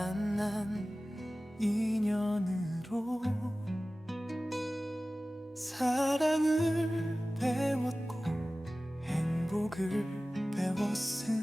만난 인연으로 사랑을 배웠고 행복을 배웠습니다.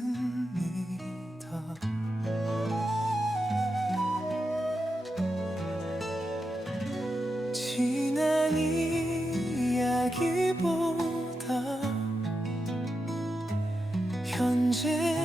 지난 이야기보다 현재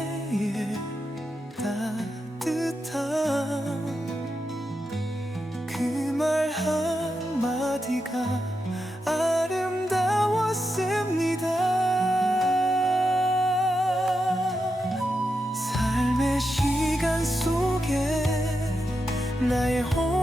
나의 혼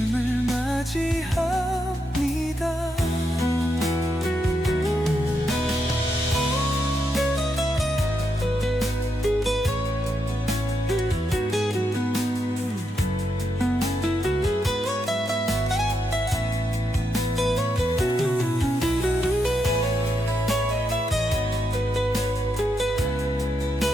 아침을 맞이합니다.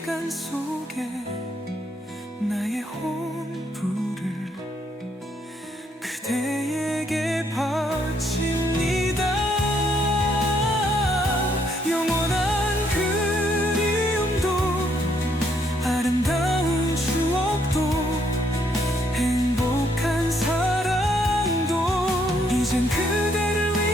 시간 속에 나의 혼부를 그대에게 바